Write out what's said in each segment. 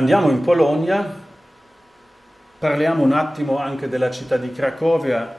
Andiamo in Polonia, parliamo un attimo anche della città di Cracovia,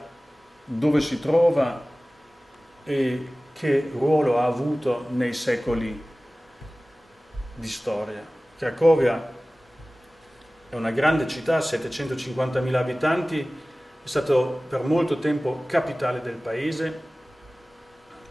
dove si trova e che ruolo ha avuto nei secoli di storia. Cracovia è una grande città, 750.000 abitanti, è stato per molto tempo capitale del paese,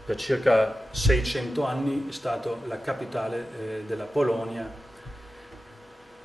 per circa 600 anni è stato la capitale eh, della Polonia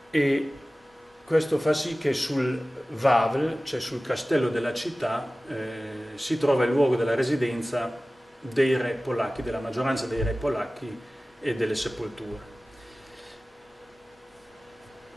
e questo fa sì che sul Wawel, cioè sul castello della città, eh, si trova il luogo della residenza dei re polacchi, della maggioranza dei re polacchi e delle sepolture.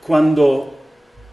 Quando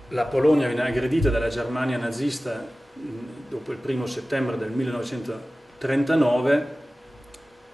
la Polonia viene aggredita dalla Germania nazista dopo il primo settembre del 1939,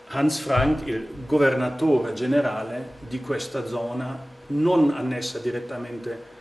Hans Frank, il governatore generale di questa zona, non annessa direttamente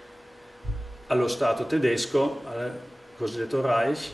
allo Stato tedesco, al cosiddetto Reich,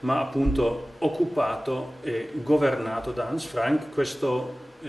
ma appunto occupato e governato da Hans Frank, questo eh,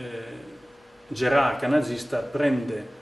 gerarca nazista prende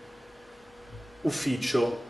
ufficio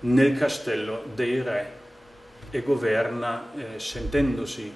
nel castello dei re e governa eh, sentendosi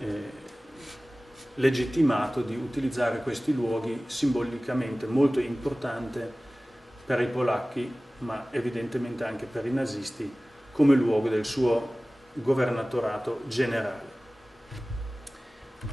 eh, legittimato di utilizzare questi luoghi simbolicamente molto importante per i polacchi, ma evidentemente anche per i nazisti, come luogo del suo governatorato generale.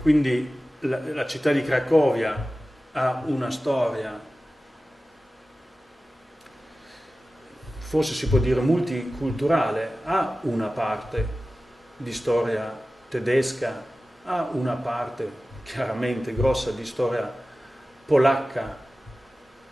Quindi la, la città di Cracovia ha una storia, forse si può dire multiculturale, ha una parte di storia tedesca, ha una parte chiaramente grossa di storia polacca,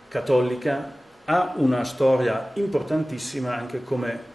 cattolica, ha una storia importantissima anche come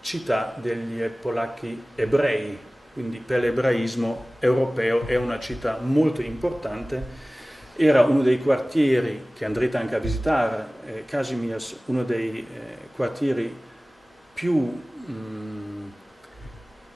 città degli polacchi ebrei, quindi per l'ebraismo europeo è una città molto importante. Era uno dei quartieri che andrete anche a visitare, eh, Casimirs, uno dei eh, quartieri più mh,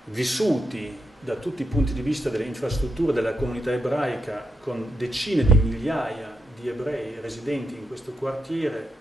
vissuti da tutti i punti di vista delle infrastrutture della comunità ebraica, con decine di migliaia di ebrei residenti in questo quartiere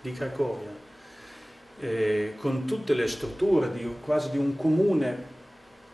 di Cracovia, eh, con tutte le strutture di, quasi di un comune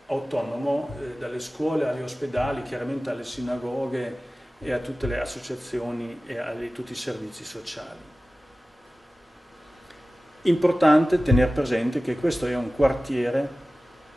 autonomo, eh, dalle scuole agli ospedali, chiaramente alle sinagoghe e a tutte le associazioni e a tutti i servizi sociali. Importante tenere presente che questo è un quartiere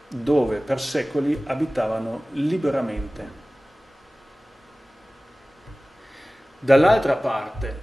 dove per secoli abitavano liberamente Dall'altra parte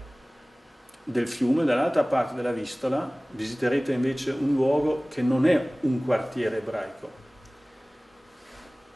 del fiume, dall'altra parte della Vistola, visiterete invece un luogo che non è un quartiere ebraico,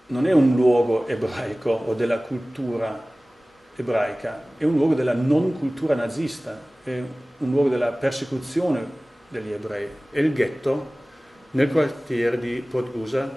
non è un luogo ebraico o della cultura ebraica, è un luogo della non cultura nazista, è un luogo della persecuzione degli ebrei. È il ghetto nel quartiere di Podgusa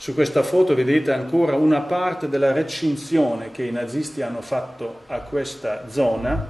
su questa foto vedete ancora una parte della recinzione che i nazisti hanno fatto a questa zona,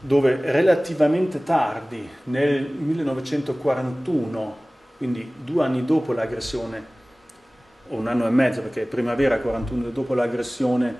dove relativamente tardi, nel 1941, quindi due anni dopo l'aggressione, o un anno e mezzo, perché è primavera 41 dopo l'aggressione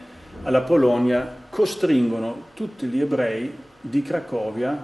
alla Polonia, costringono tutti gli ebrei di Cracovia,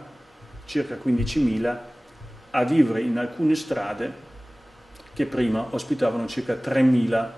circa 15.000, a vivere in alcune strade che prima ospitavano circa 3.000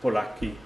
polacchi.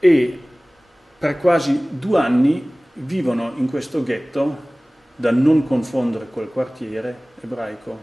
E per quasi due anni vivono in questo ghetto, da non confondere col quartiere ebraico,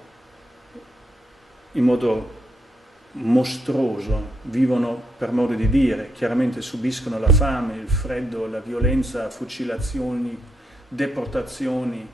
in modo mostruoso, vivono per modo di dire, chiaramente subiscono la fame, il freddo, la violenza, fucilazioni, deportazioni,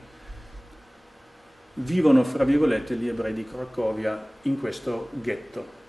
vivono, fra virgolette, gli ebrei di Cracovia in questo ghetto.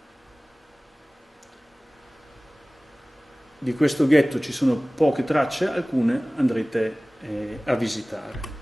Di questo ghetto ci sono poche tracce, alcune andrete eh, a visitare.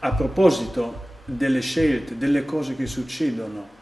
A proposito delle scelte, delle cose che succedono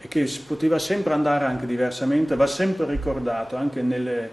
e che poteva sempre andare anche diversamente, va sempre ricordato anche nelle,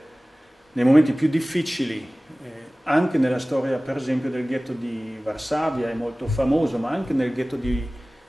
nei momenti più difficili eh, anche nella storia per esempio del ghetto di Varsavia è molto famoso, ma anche nel ghetto di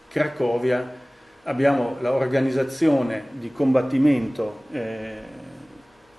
Cracovia abbiamo l'organizzazione di combattimento eh,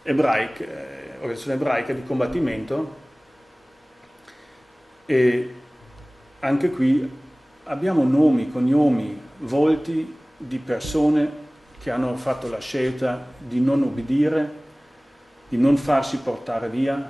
ebraica, eh, organizzazione ebraica di combattimento e anche qui abbiamo nomi, cognomi, volti di persone che hanno fatto la scelta di non obbedire, di non farsi portare via,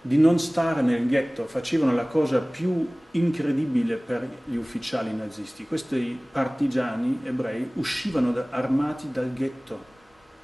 di non stare nel ghetto, facevano la cosa più incredibile per gli ufficiali nazisti. Questi partigiani ebrei uscivano da, armati dal ghetto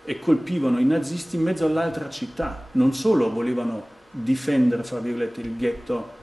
e colpivano i nazisti in mezzo all'altra città. Non solo volevano difendere, fra virgolette, il ghetto,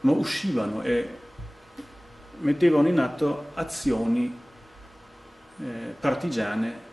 ma uscivano e mettevano in atto azioni eh, partigiane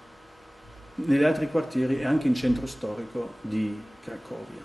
negli altri quartieri e anche in centro storico di Cracovia.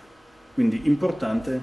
Quindi importante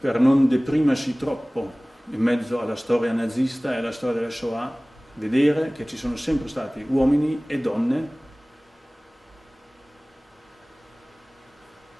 per non deprimersi troppo in mezzo alla storia nazista e alla storia della Shoah, vedere che ci sono sempre stati uomini e donne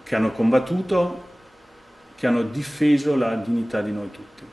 che hanno combattuto, che hanno difeso la dignità di noi tutti.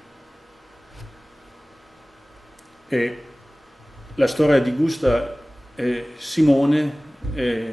E la storia di Gusta e Simone è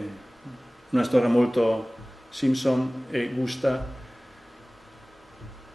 una storia molto Simpson e Gusta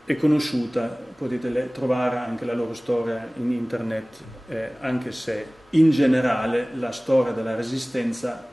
è conosciuta, potete trovare anche la loro storia in internet, eh, anche se in generale la storia della resistenza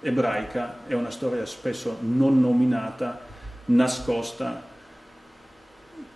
ebraica è una storia spesso non nominata, nascosta,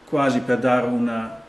quasi per dare una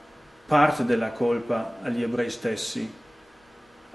parte della colpa agli ebrei stessi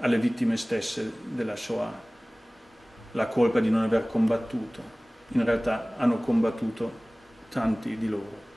alle vittime stesse della Shoah la colpa di non aver combattuto. In realtà hanno combattuto tanti di loro.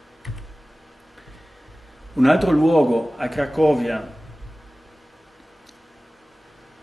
Un altro luogo a Cracovia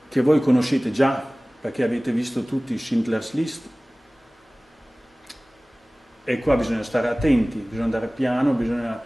che voi conoscete già perché avete visto tutti Schindler's List e qua bisogna stare attenti, bisogna andare piano, bisogna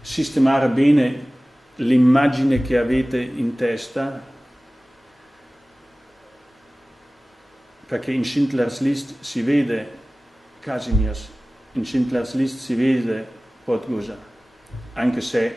sistemare bene l'immagine che avete in testa perché in Schindler's List si vede Casimirs, in Schindler's List si vede Podgosa, anche se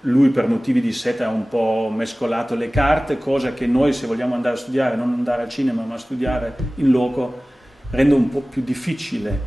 lui per motivi di seta ha un po' mescolato le carte, cosa che noi se vogliamo andare a studiare, non andare al cinema ma studiare in loco, rende un po' più difficile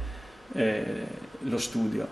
eh, lo studio.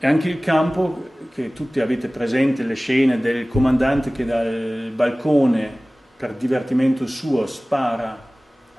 E anche il campo, che tutti avete presente, le scene del comandante che dal balcone per divertimento suo spara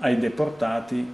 ai deportati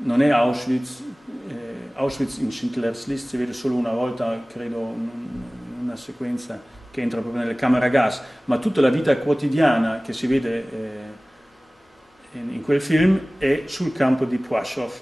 non è Auschwitz, eh, Auschwitz in Schindler's List si vede solo una volta, credo, in una sequenza che entra proprio nelle camere a gas, ma tutta la vita quotidiana che si vede eh, in, quel film è sul campo di Płaszów,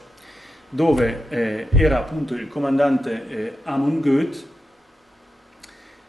dove eh, era appunto il comandante eh, Amon Goeth.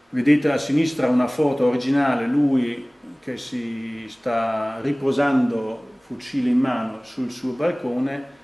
Vedete a sinistra una foto originale, lui che si sta riposando fucile in mano sul suo balcone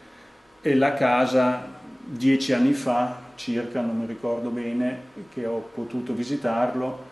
e la casa dieci anni fa, circa, non mi ricordo bene, che ho potuto visitarlo,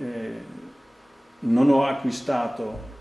eh, non ho acquistato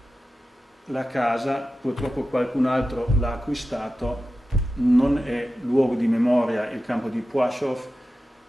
la casa, purtroppo qualcun altro l'ha acquistato, non è luogo di memoria il campo di Płaszów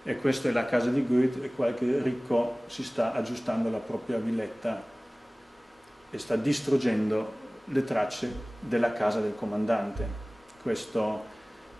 e questa è la casa di Goethe e qualche ricco si sta aggiustando la propria villetta e sta distruggendo le tracce della casa del comandante. Questo,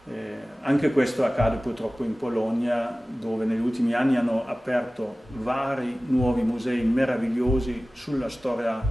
eh, anche questo accade purtroppo in Polonia, dove negli ultimi anni hanno aperto vari nuovi musei meravigliosi sulla storia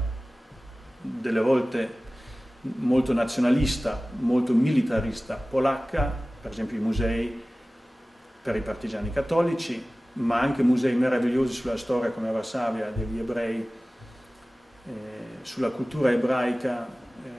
delle volte molto nazionalista, molto militarista polacca, per esempio i musei per i partigiani cattolici, ma anche musei meravigliosi sulla storia come a Varsavia degli ebrei sulla cultura ebraica, eh,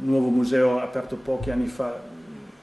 nuovo museo aperto pochi anni fa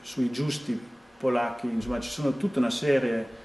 sui giusti polacchi, insomma ci sono tutta una serie,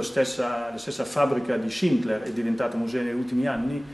stessa, la stessa fabbrica di Schindler è diventata museo negli ultimi anni,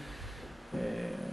eh,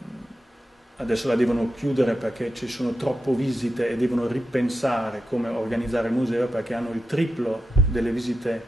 adesso la devono chiudere perché ci sono troppo visite e devono ripensare come organizzare il museo perché hanno il triplo delle visite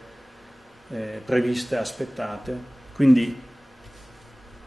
eh, previste, aspettate, quindi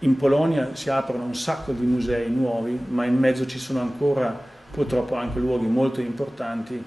in Polonia si aprono un sacco di musei nuovi, ma in mezzo ci sono ancora purtroppo anche luoghi molto importanti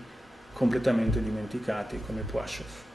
completamente dimenticati come Płaszów.